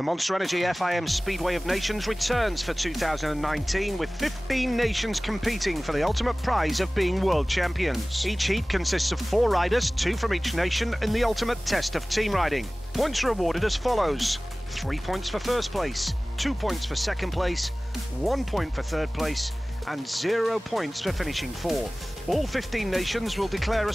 The Monster Energy FIM Speedway of Nations returns for 2019 with 15 nations competing for the ultimate prize of being world champions. Each heat consists of four riders, two from each nation, in the ultimate test of team riding. Points are awarded as follows three points for first place, two points for second place, one point for third place, and zero points for finishing fourth. All 15 nations will declare a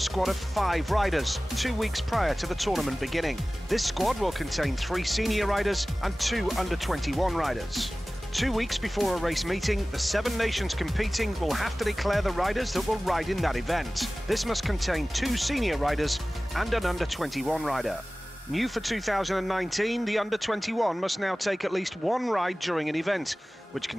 squad of five riders, two weeks prior to the tournament beginning. This squad will contain three senior riders and two under 21 riders. Two weeks before a race meeting, the seven nations competing will have to declare the riders that will ride in that event. This must contain two senior riders and an under 21 rider. New for 2019, the under 21 must now take at least one ride during an event, which can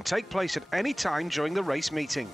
take place at any time during the race meeting.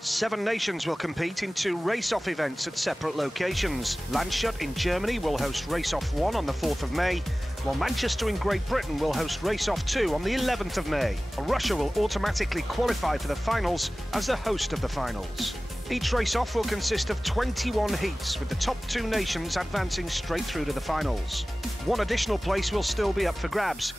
Seven nations will compete in two race-off events at separate locations. Landshut in Germany will host Race-Off 1 on the 4th of May, while Manchester in Great Britain will host Race-Off 2 on the 11th of May. Russia will automatically qualify for the finals as the host of the finals. Each race-off will consist of 21 heats, with the top two nations advancing straight through to the finals. One additional place will still be up for grabs,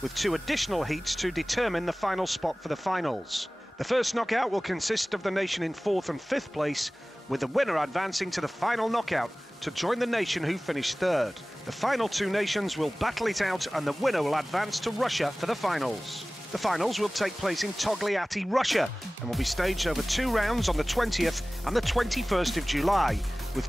with two additional heats to determine the final spot for the finals. The first knockout will consist of the nation in fourth and fifth place, with the winner advancing to the final knockout to join the nation who finished third. The final two nations will battle it out and the winner will advance to Russia for the finals. The finals will take place in Togliatti, Russia, and will be staged over two rounds on the 20th and the 21st of July, with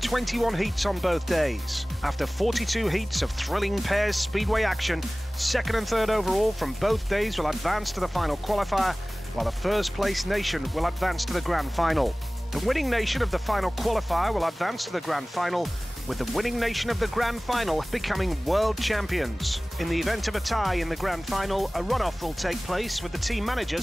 21 heats on both days. After 42 heats of thrilling pairs speedway action, second and third overall from both days will advance to the final qualifier, while the first place nation will advance to the grand final. The winning nation of the final qualifier will advance to the grand final, with the winning nation of the grand final becoming world champions. In the event of a tie in the grand final, a runoff will take place with the team manager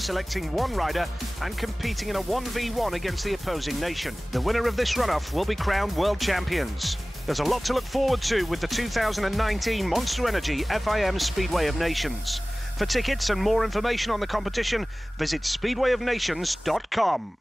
selecting one rider and competing in a 1v1 against the opposing nation. The winner of this runoff will be crowned world champions. There's a lot to look forward to with the 2019 Monster Energy FIM Speedway of Nations. For tickets and more information on the competition, visit speedwayofnations.com.